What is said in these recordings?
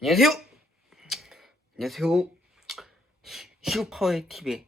안녕하세요. 안녕하세요. 슈퍼의 TV의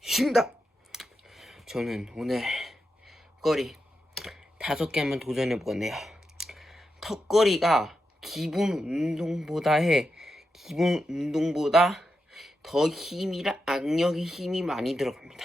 슈입니다. 저는 오늘 턱걸이 다섯 개 한번 도전해 보겠네요. 턱걸이가 기본 운동보다 해 기본 운동보다 더 힘이랑 악력의 힘이 많이 들어갑니다.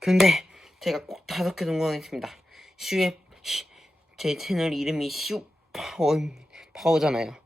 근데 제가 꼭 다섯 개 성공했습니다. 슈의 슈- 제 채널 이름이 슈 파워 파워잖아요.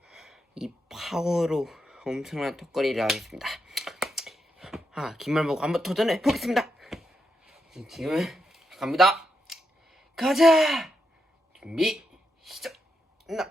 이 파워로 엄청난 턱걸이를 하겠습니다. 아, 긴말 먹고 한번 도전해 보겠습니다. 지금 갑니다. 가자. 준비 시작. 하나,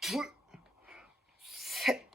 둘, 셋,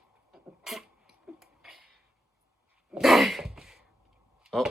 넷. 어,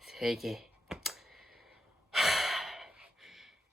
세 개. 하,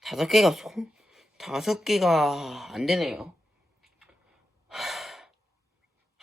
다섯 개가 손, 다섯 개가 안 되네요.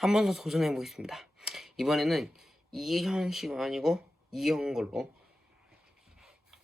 한 번 더 도전해 보겠습니다. 이번에는 이 형식 아니고 이형 걸로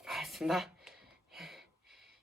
하겠습니다.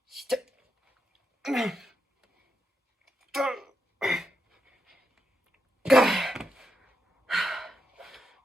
시작.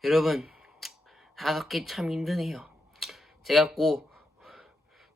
여러분 다섯 개 참 힘드네요. 제가 꼭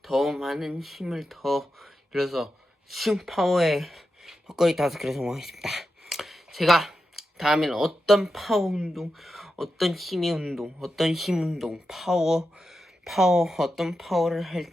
더 많은 힘을 더 길러서 슈파워의 턱걸이 다섯 개를 성공했습니다. 제가 다음엔 어떤 파워 운동, 어떤 힘의 운동, 어떤 힘 운동, 파워, 파워, 어떤 파워를 할,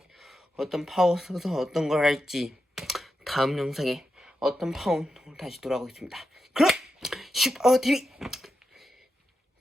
어떤 파워 써서 어떤 걸 할지 다음 영상에 어떤 파워 운동을 다시 돌아오겠습니다. 그럼 슈퍼 TV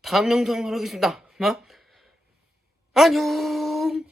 다음 영상으로 하겠습니다. 뭐? 안녕.